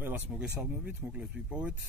ყველას მოგესალმებით, მოკლედ ვიპოვეთ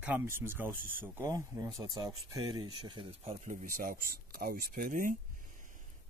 კამის მსგავსი სოკო, რომელსაც აქვს ფერი, შეხედეთ ფარფლების აქვს ყავის ფერი.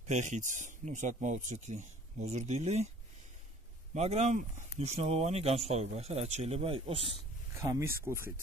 ფეხიც, ну, საკმაოდ ცეთი მოზრდილი. მაგრამ მნიშვნელოვანი განსხვავება ახლა რაც შეიძლება იყოს კამის კუთხით.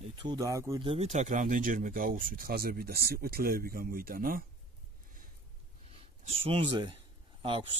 აი თუ დააკვირდებით, აქ რამდენჯერმე გაუსვით ხაზები და სიყვითლეები გამოიტანა. სუნზე აქვს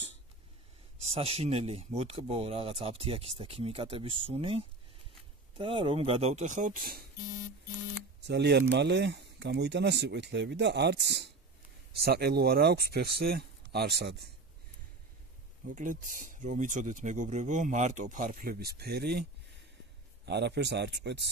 საშინელი მოტკბო რაღაც აფთიაქის და ქიმიკატების სუნი და რომ გადავტეხავთ ძალიან მალე გამოიტანა სიყვითლეები და არც საყელო არა აქვს ფეხზე არსად. მოკლედ რომ იცოდეთ მეგობრებო, მარტო ფარფლების ფერი არაფერს არ წყვეტს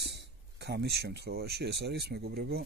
კამის შემთხვევაში, ეს არის მეგობრებო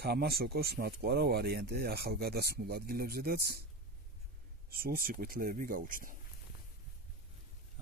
კამასოკოს მატყარა ვარიანტი ახალგადასმულ ადგილებზედაც სულ სიყვითლეები გაუჩნდა.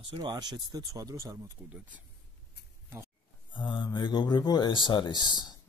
ასე რომ არ შეცდეთ სხვა დროს არ მოწყუდეთ. აა მეგობრებო, ეს არის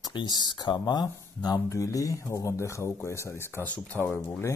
ტყის კამა, ნამდვილი, ოღონდ ახლა უკვე ეს არის გასუფთავებული.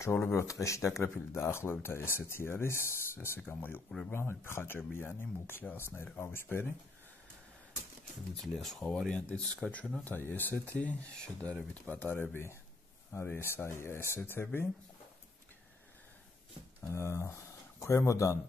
ჩაოლებრო ტყეში დაკრეფილი და ახლობით აი ესეთი არის, ესე გამოიყურება, ხაჭებიანი, მუქი ასნაირი ყავისფერი. შეგვიძლია სხვა ვარიანტიც გაჩვენოთ, აი ესეთი, შედარებით პატარები არის აი ესეთები. ქვემოდან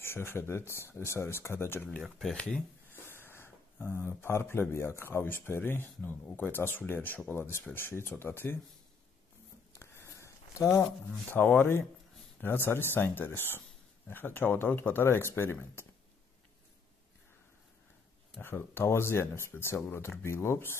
შეხედეთ, ეს არის გადაჭრილი აქ ფეხი. ფარფლები აქ ყავისფერი, ну, უკვე წასული არის შოკოლადისფერში ცოტათი. და თავარი რაც არის საინტერესო. ახლა ჩავატაროთ პატარა ექსპერიმენტი. ახლა დავაზიანებ სპეციალურად რბილობს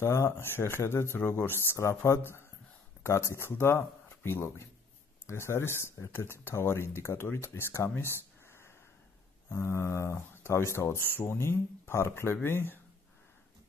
და შეხედეთ როგორ სწრაფად გაწითლდა რბილობი. ეს არის ერთ-ერთი მთავარი ინდიკატორი ტყის კამის აა თავისთავად სუნი, ფარფლები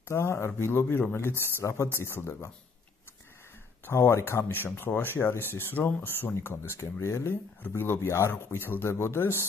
და რბილობი, რომელიც სწრაფად წითლდება. მთავარი კამის შემთხვევაში არის ის, რომ სუნი კონდეს კემრიელი, რბილობი არ ყვითლდებოდეს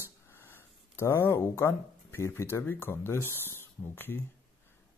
და უკან ფირფიტები კონდეს მუქი.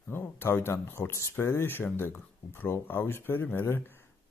ну, თავიდან ხორცისფერი, შემდეგ უფრო ყავისფერი, მერე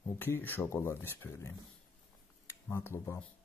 მუქი შოკოლადისფერი. مطلوبة.